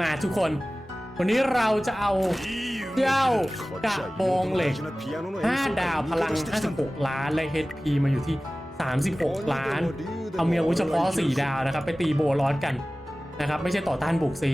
มาทุกคน วันนี้เราจะเอาเจ้ากระบองเหล็ก 5 ดาวพลัง 56 ล้าน และ HP มาอยู่ที่ 36 ล้าน เอาเมียวุธเฉพาะ 4 ดาวนะครับ ไปตีโบลอสกันนะครับ ไม่ใช่ต่อต้านบุกซี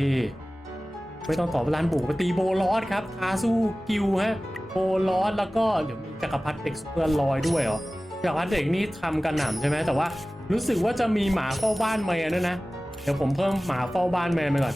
ไม่ต้องต่อต้านบุกไปตีโบลอสครับทาสู้กิวฮะโบลอสแล้วก็เดี๋ยวมีจักรพรรดิเด็กซุปเปอร์ลอยด้วยเหรอจักรพรรดิเด็กนี่ทำกระหน่ำใช่ไหมแต่ว่ารู้สึกว่าจะมีหมาเฝ้าบ้านแมนด้วยนะ เดี๋ยวผมเพิ่มหมาเฝ้าบ้านแมนไปก่อน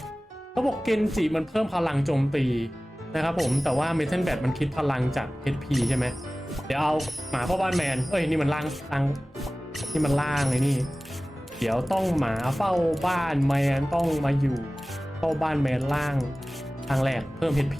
เขาบอกเกนจิมันเพิ่มพลังโจมตีนะครับผมแต่ว่าเมทัลแบทมันคิดพลังจาก HP ใช่ไหมเดี๋ยวเอาหมาเฝ้าบ้านแมนเอ้ยนี่มันล่างล่างนี่มันล่างเลยนี่ เดี๋ยวต้องหมาเฝ้าบ้านแมนต้องมาอยู่เฝ้าบ้านแมนล่างทางแรกเพิ่ม HP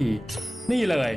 นี่เลย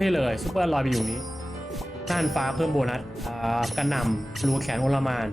นี่เลยซุปเปอร์ลอยไปอยู่นี้น่านฟ้าเพิ่มโบนัสกระหน่ำรัวแขนโอลมาน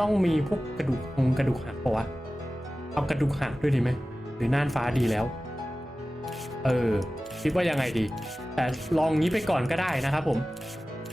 ต้องมีพวกกระดูกคงกระดูกหักปะวะเอากระดูกหักด้วยดีไหม หรือน่านฟ้าดีแล้ว เออ คิดว่ายังไงดี แต่ลองงี้ไปก่อนก็ได้นะครับผม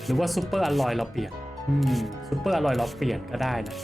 หรือว่าซูเปอร์อลอยเราเปลี่ยน อืมซูเปอร์อลอยเราเปลี่ยนก็ได้นะ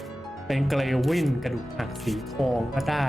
เป็นเกรวินกระดูกหักสีทองก็ได้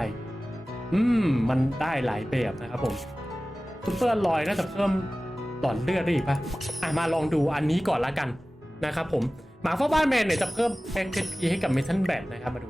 อืม มันได้หลายแบบนะครับผมซูเปอร์อลอยน่าจะเพิ่มหลอดเลือดได้อีกปะอะมาลองดูอันนี้ก่อนละกันนะครับผมหมาเฝ้าบ้านแมนเนี่ยจะเพิ่มแพ็กเกจพีให้กับเมทัลแบทนะครับมาดู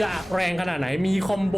จะแรงขนาดไหนมีคอมโบ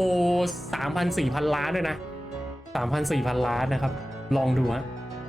3,000-4,000 ล้านด้วยนะ 3,000-4,000 ล้านนะครับ ลองดูฮะ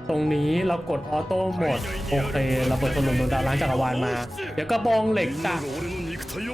ตรงนี้เรากดออโต้โหมด โอเคเระเบิดถล่มดวงดาวล้างจักรวาลมา เดี๋ยวกระบองเหล็กจะ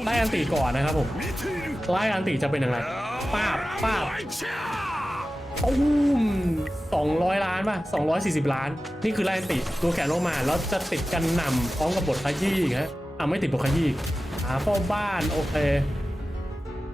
ไล่อันตีก่อนนะครับผมไล่อันตีจะเป็นยังไงป้าบป้าบตุ้ม200 ล้านป่ะ 240 ล้าน นี่คือไล่อันติตัวแขนลงมาแล้วจะติดกันหนำพร้อมกับบทขยี้ฮะอะไม่ติดบทขยี้หาเฝ้าบ้านโอเค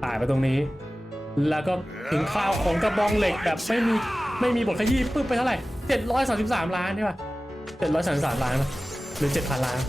ตายไปตรงนี้ แล้วก็ถึงคราวของกระบองเหล็กแบบไม่มีไม่มีบทขยี้ปึ๊บไปเท่าไหร่733ล้านใช่ป่ะ733ล้านปะหรือ7,000ล้าน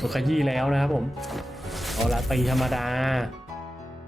บทขยี้แล้วนะครับผมเอาละตีธรรมดา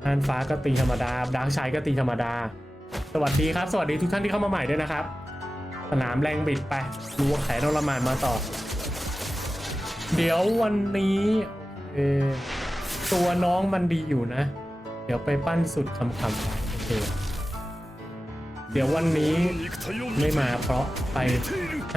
ฮานฟ้าก็ตีธรรมดาดาร์กชัยก็ตีธรรมดา สวัสดีครับ สวัสดีทุกท่านที่เข้ามาใหม่ด้วยนะครับ สนามแรงบิดไปดูว่าแขนนรมานมาต่อ เดี๋ยววันนี้เออ ตัวน้องมันดีอยู่นะ เดี๋ยวไปปั้นสุดคำคำโอเค เดี๋ยววันนี้ไม่มาเพราะไป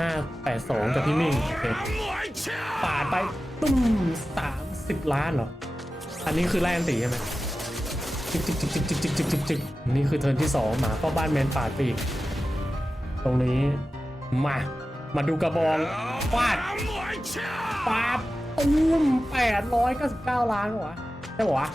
582กับพี่มิ่งโอเคปาดไปตุ้ม30 ล้านเหรอ อันนี้คือไล่อันตีใช่ไหมจิกจิกจิกจิกจิกจิกจิกจิกจิกนี่คือเทิร์นที่สองหมาเฝ้าบ้านแมนปาดปีกตรงนี้มา มาดูกระบองฟาดปาบตุ้มแปดร้อยเก้าสิบเก้าล้านวะ ใช่ปะวะ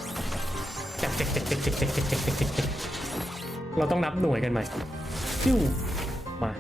จักจักจักจักจักจักจักจักจักจักจักเราต้องนับหน่วยกันใหม่จิ้วมา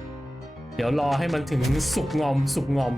เดี๋ยวรอให้มันถึงสุกงอม สุกงอม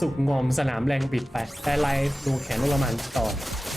สุกงอมสนามแรงบิดไปแต่ไล่ดูแขนลูกละมันต่อ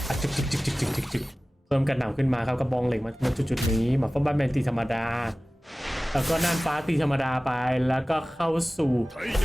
อจึกจึกจึกจึกจึกจึกเพิ่มกระหน่ำขึ้นมาครับกระบองเหล็กมาจุดจุดนี้หมาฟ้าบ้านแมนตีธรรมดา แล้วก็น่านฟ้าตีธรรมดาไป แล้วก็เข้าสู่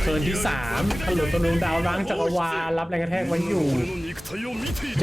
เทิร์นที่3ถล่มตะลุงดาวล้างจักรวาลรับแรงกระแทกไว้อยู่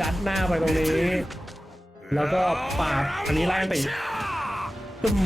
ยัดหน้าไปตรงนี้ แล้วก็ปาดอันนี้ไล่อันตีตุ้ม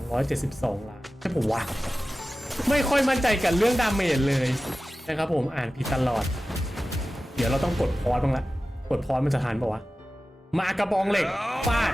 272ล้านใช่ผมวะไม่ค่อยมั่นใจกับเรื่องดาเมจเลยนะครับผมอ่านผิดตลอด เดี๋ยวเราต้องกดพอสบ้างละกดพอสมันจะทันปะวะมากระบองเหล็กฟาด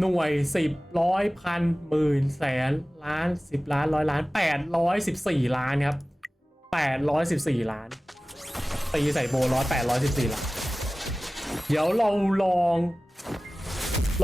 หน่วยสิบร้อยพันหมื่นแสนล้านสิบล้านร้อยล้านแปดร้อยสิบสี่ล้านครับแปดร้อยสิบสี่ล้านตีใส่โบร้อยแปดร้อยสิบสี่ล้านเดี๋ยวเราลอง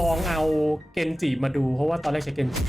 ลองเอาเกนจิมาดู เพราะว่าตอนแรกใช้เกนจิ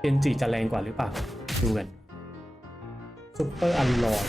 เกนจิจะแรงกว่าหรือเปล่า ดูกันซุปเปอร์อัลลอย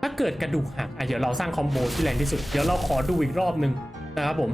ถ้าเกิดกระดูกหักอะเดี๋ยวเราสร้างคอมโบที่แรงที่สุด เดี๋ยวเราขอดูอีกรอบหนึ่ง นะครับผม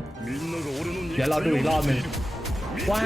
เดี๋ยวเราดูอีกรอบหนึ่งว่า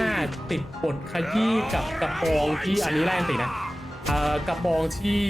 ติดบทขยี้กับกระบองที่อันนี้แรงตินะเอ่อกระบองที่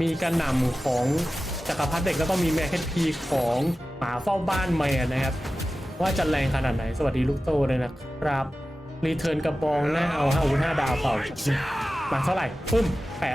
มีกระหน่ำของจักรพรรดิเด็กแล้วก็มีแมคเคนพีของหมาเฝ้าบ้านแมนนะครับ ว่าจะแรงขนาดไหนสวัสดีลูกโตเลยนะครับรีเทิร์นกระบองหน้าเอาห้าอุ้ห้าดาวเปล่ามาเท่าไหร่ปึ้ม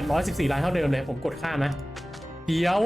814 ล้านเท่าเดิมเลยผมกดค่านะ เดี๋ยว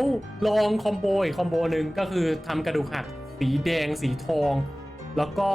ลองคอมโบอีกคอมโบหนึ่งก็คือทำกระดูกหัก สีแดงสีทอง แล้วก็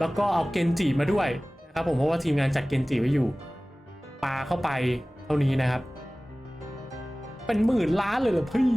แล้วก็เอาเกนจิมาด้วยนะครับผมเพราะว่าทีมงานจัดเกนจิไว้อยู่ปาเข้าไปเท่านี้นะครับ เป็นหมื่นล้านเลยเหรอพี่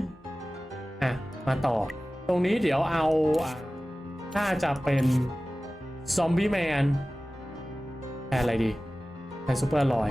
อะมาต่อ ตรงนี้เดี๋ยวเอาอะน่าจะเป็นซอมบี้แมนแทนอะไรดีแทนซูเปอร์ลอย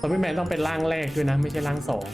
ซอมบี้แมนต้องเป็นร่างแรกด้วยนะ ไม่ใช่ร่างสอง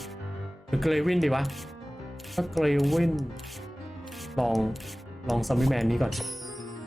หรือเกรวินดีวะถ้าเกรวิน ลองลองซอมบี้แมนนี้ก่อน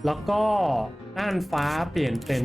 แล้วก็น่านฟ้าเปลี่ยนเป็น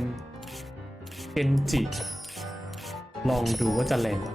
เอนจิ ลองดูว่าจะแรงกว่า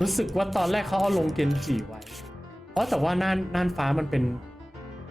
รู้สึกว่าตอนแรกเขาเอาลงเกนจิไว้ เพราะแต่ว่าน่านน่านฟ้ามันเป็น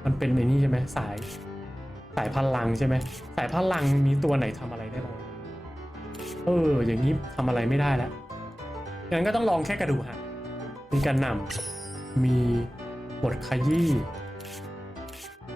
มันเป็นในนี่ใช่ไหมสาย สายพลังใช่ไหมสายพลังมีตัวไหนทำอะไรได้บ้างเออ อย่างนี้ทำอะไรไม่ได้แล้วงั้นก็ต้องลองแค่กระดูกหักมีการหนำมีบทขยี้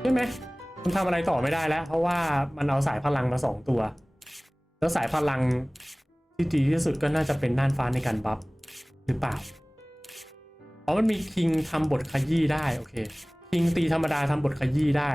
ใช่ไหมมันทำอะไรต่อไม่ได้แล้ว เพราะว่ามันเอาสายพลังมาสองตัว แล้วสายพลังที่ดีที่สุดก็น่าจะเป็นน่านฟ้าในการบัฟหรือเปล่าเพราะมันมีคิงทำบทขยี้ได้โอเคคิงตีธรรมดาทำบทขยี้ได้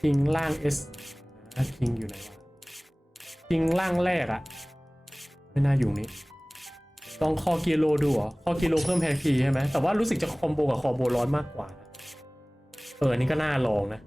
คิงล่าง S นะคิงอยู่ไหนวะคิงล่างแรกอะไม่น่าอยู่นี้ลองคอกิโลดูเหรอคอกิโลเพิ่มแพพีใช่ไหมแต่ว่ารู้สึกจะคอมโบกับคอโบร้อนมากกว่า เออนี่ก็น่าลองนะ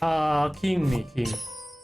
เอ่อคิงนี่คิง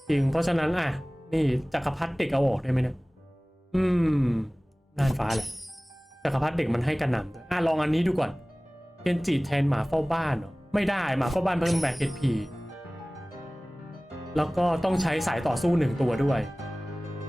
คิง เพราะฉะนั้นอะ นี่จักรพรรดิเด็กเอาออกได้ไหมเนี่ย อืมน่านฟ้าเลยจักรพรรดิเด็กมันให้กระหน่ำด้วยอะลองอันนี้ดูก่อนเกนจิแทนหมาเฝ้าบ้านเหรอไม่ได้หมาเฝ้าบ้านเพิ่มแบกเฮดพีแล้วก็ต้องใช้สายต่อสู้หนึ่งตัวด้วย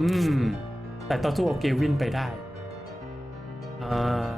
อืม แต่ต่อสู้เอาเกวินไปได้ อ่า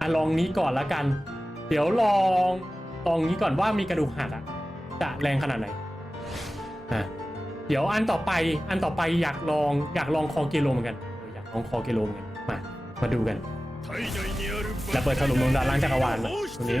อะลองนี้ก่อนละกัน เดี๋ยวลอง ลองนี้ก่อนว่ามีกระดูกหักอะจะแรงขนาดไหนอะเดี๋ยวอันต่อไปอันต่อไปอยากลองอยากลองคอเกโลเหมือนกันอยากลองคอเกโลเหมือนกันมามาดูกันและเปิดถล่มดวงดาวล่างจักรวาลนะนะตรงนี้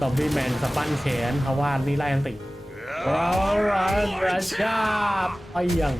ซอมบี้แมนสปั้นแขนเพราวานนี่ไล่อันติว้าวรันราชาไปยัง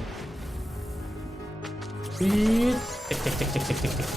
ปีดเจ๊กเจ๊กเจ๊กเจ๊กเจ๊กเจ๊กเจ๊ก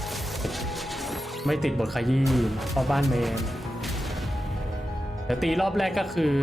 ไม่ติดบทขยี้เพราะบ้านแมน เดี๋ยวตีรอบแรกก็คือ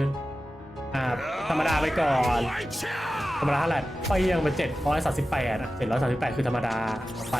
อ่า ธรรมดาไปก่อน ธรรมดาเท่าไหร่ไปยังเป็นเจ็ดร้อยสามสิบแปดอะเจ็ดร้อยสามสิบแปดคือธรรมดาไป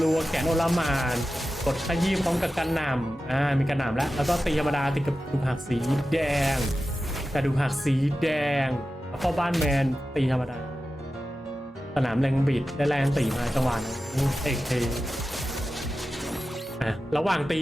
รัวแขนโอลามาน กดขยี้พร้อมกับกันหน่ำอ่า มีกันหน่ำแล้ว แล้วก็ตีธรรมดาติดกับดูหักสีแดงกระดูหักสีแดง แล้วก็บ้านแมนตีธรรมดา สนามแรงบิดได้แรงตีมาจังหวะนั้นเอกเทอะระหว่างตี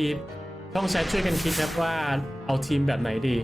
ต้องแชทช่วยกันคิดนะว่าเอาทีมแบบไหนดี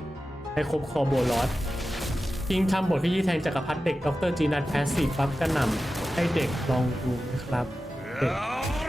ให้ครบคอโบลอสคิงทำบทขยี้แทนจักรพรรดิเด็กดรจีนัทแพสซีฟปั๊บกระหน่ำให้เด็กลองดูนะครับเด็ก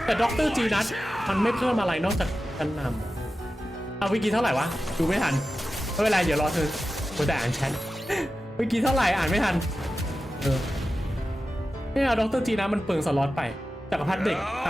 แต่ดรจีนัทมันไม่เพิ่มอะไรนอกจากกระหน่ำเอาวิกีเท่าไหร่วะ ดูไม่ทันไม่เป็นไรเดี๋ยวรอเธอโอแต่อ่านแชทวิกีเท่าไหร่อ่านไม่ทันเออไม่เอาดรจีนัทมันเปลืองสล็อตไปจักรพรรดิเด็กท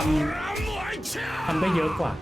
ำทำได้เยอะกว่า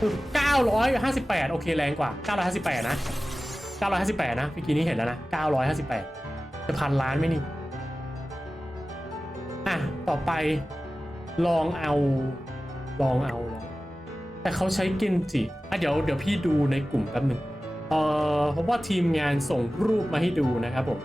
958 โอเคแรงกว่า 958 นะ 958 นะเมื่อกี้นี้เห็นแล้วนะ 958 จะพันล้านไหมนี่ อะ ต่อไปลองเอา ลองเอาลองแต่เขาใช้เกนจิอะเดี๋ยวเดี๋ยวพี่ดูในกลุ่มแป๊บหนึ่งเอ่อเพราะว่าทีมงานส่งรูปมาให้ดูนะครับผม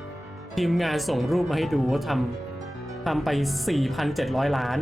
ทีมงานส่งรูปมาให้ดูว่าทำทำไป 4,700 ล้าน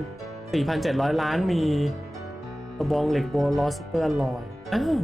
4,700 ล้านมี กระบองเหล็กโบลอสเปอร์ลอย อ้าว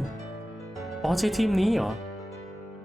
อ๋อใช้ทีมนี้เหรอ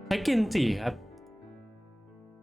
ใช้กินจีครับ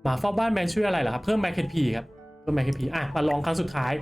หมาเฝ้าบ้านแมนช่วยอะไรเหรอครับ เพิ่มแมคเคพีครับ เพิ่มแมคเคพีอะ มาลองครั้งสุดท้าย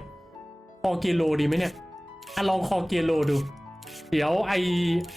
คอเกโลดีไหมเนี่ย อะลองคอเกโลดู เดี๋ยวไอ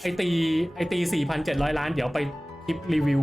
ไอตีไอตีสี่พันเจ็ดร้อยล้าน เดี๋ยวไปคลิปรีวิว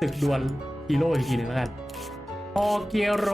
ศึกดวลฮีโร่อีกทีหนึ่งแล้วกันคอเกโร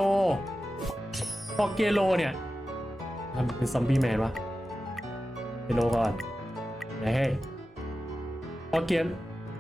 คอเกโลเนี่ยทำเป็นซอมบี้แมนวะ เกโลก่อนไหนเฮ้ยคอเกียร์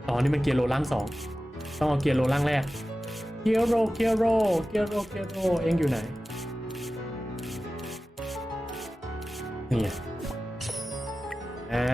อ๋อนี่มันเกียร์โลล่างสองต้องเอาเกียร์โลล่างแรกเกียร์โรเกียร์โรเกียร์โรเกียร์โรเอ็งอยู่ไหนนี่อ่า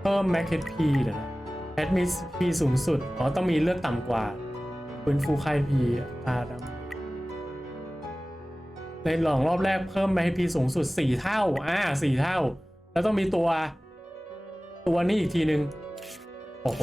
เพิ่มแม็กเฮดพีเดี๋ยวนะแอดมิสพีสูงสุด อ๋อ ต้องมีเลือดต่ำกว่าฟื้นฟูไข้พีตาดำ ในหลองรอบแรกเพิ่มแม็กเฮดพีสูงสุด 4 เท่า อ่า4เท่า แล้วต้องมีตัว ตัวนี้อีกทีนึง โอ้โห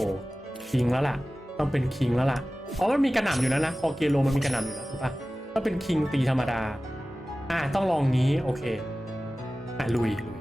คิงแล้วล่ะ ต้องเป็นคิงแล้วล่ะอ๋อมันมีกระหน่ำอยู่แล้วนะ คอเกโลมันมีกระหน่ำอยู่แล้วถูกปะต้องเป็นคิงตีธรรมดา อ่าต้องลองนี้ โอเค อะลุยลุย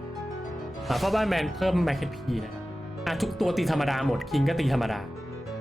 อ่าพราบ้านแมนเพิ่มแมคเคพีนะครับอะทุกตัวตีธรรมดาหมด คิงก็ตีธรรมดา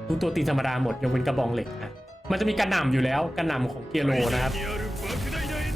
ทุกตัวตีธรรมดาหมดยกเว้นกระบองเหล็กอะมันจะมีกระหน่ำอยู่แล้วกระหน่ำของเกียโรนะครับ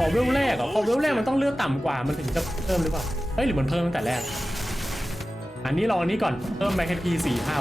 อเวลแรกอะพอเวลแรกมันต้องเลือดต่ำกว่ามันถึงจะเพิ่มหรือเปล่าเฮ้ยหรือมันเพิ่มตั้งแต่แรก อันนี้ลองอันนี้ก่อนเพิ่มแมคเคพีสี่เท่า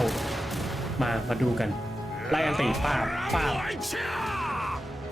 มามาดูกันไล่อันตีป้าบป้าบ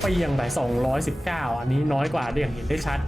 ไปยังไปสองร้อยสิบเก้าอันนี้น้อยกว่าได้อย่างเห็นได้ชัด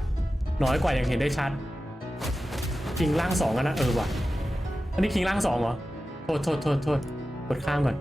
น้อยกว่าอย่างเห็นได้ชัดคิงล่างสองอะนะเออว่ะอันนี้คิงล่างสองเหรอโทษโทษโทษโทษกดข้ามก่อน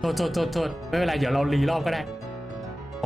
โทษโทษโทษโทษไม่เป็นไรเดี๋ยวเรารีรอบก็ได้ข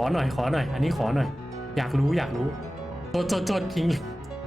อหน่อยขอหน่อย อันนี้ขอหน่อย อยากรู้อยากรู้โทษโทษโทษคิง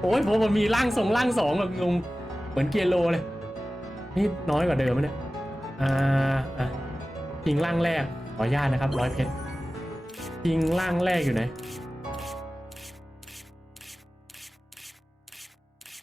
โอ้ยผมมันมีร่างทรงร่างสองแบบงงเหมือนเกียร์โลเลย นี่น้อยกว่าเดิมไหมเนี่ยอ่าอะคิงร่างแรกขออนุญาตนะครับร้อยเพชรคิงร่างแรกอยู่ไหน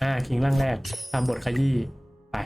อ่าคิงร่างแรกทำบทขยี้ไป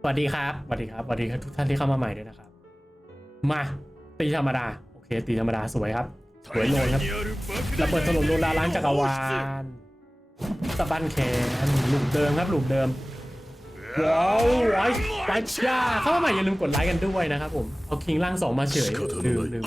สวัสดีครับสวัสดีครับสวัสดีครับทุกท่านที่เข้ามาใหม่ด้วยนะครับ มาตีธรรมดา เคตีธรรมดาสวยครับสวยโลนครับระเบิดถล่มโลนล้านจักรวาลสะบันแขนหลุมเดิมครับหลุมเดิมว้าวไอ้ไอ้ชาเข้ามาใหม่อย่าลืมกดไลค์กันด้วยนะครับผมเอาคิงล่างสองมาเฉยลืมลืง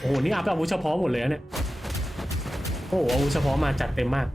โอ้โหนี่อัพอาวุธเฉพาะหมดเลยเนี่ยโอ้โหอาวุธเฉพาะมาจัดเต็มมาก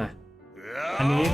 มาอันนี้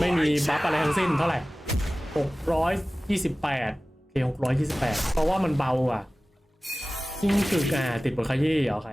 ไม่มีบัฟอะไรทั้งสิ้นเท่าไหร่หกร้อยยี่สิบแปด โอเค628เพราะว่ามันเบาอะยิ่งกึกอะติดบทขยี้โอเค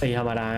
ตีธรรมดา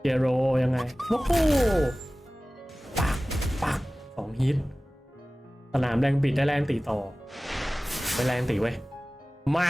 เจโรยังไงโอ้โหปักปักสองฮิตสนามแรงบิดได้แรงตีต่อไปแรงตีไว้มา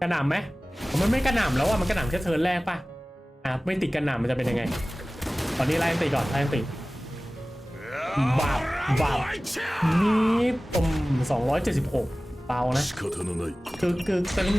กระหน่ำไหมมันไม่กระหน่ำแล้วอะมันกระหน่ำแค่เทิร์นแรกป่ะอะไม่ติดกระหน่ำมันจะเป็นยังไง ตอนนี้ไล่ตีก่อนไล่ตี บาปบาบนี่ปมสองร้อยเจ็ดสิบหกเปานะคือคือตึง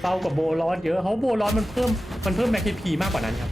เปากับโบลอนเยอะเขาโบลอนมันเพิ่มมันเพิ่มแมคคีพีมากกว่านั้นครับ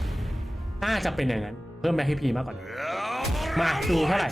น่าจะเป็นอย่างนั้น เพิ่มแมคคีพีมากกว่านั้นมาดูเท่าไหร่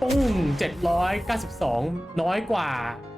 ปุ้งเจ็ดร้อยเก้าสิบสองน้อยกว่า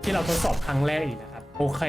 ที่เราทดสอบครั้งแรกอีกนะครับ โอเค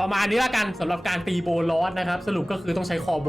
ประมาณนี้ละกันสำหรับการตีโบลอสนะครับ สรุปก็คือต้องใช้คอโบ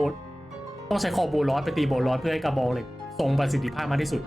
ต้องใช้คอโบลอสไปตีโบลอสเพื่อให้กระบอกเหล็ก ทรงประสิทธิภาพมากที่สุด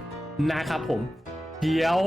นะครับผม เดี๋ยว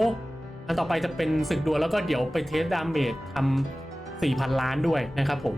อันต่อไปจะเป็นศึกดวลแล้วก็เดี๋ยวไปเทสดาเมจทำสี่พันล้านด้วยนะครับผม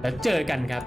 แล้วเจอกันครับ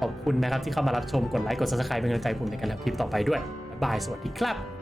ขอบคุณนะครับที่เข้ามารับชมกดไลค์กด subscribe เป็นกำลังใจผมในการทำคลิปต่อไปด้วยบ๊ายบายสวัสดีครับ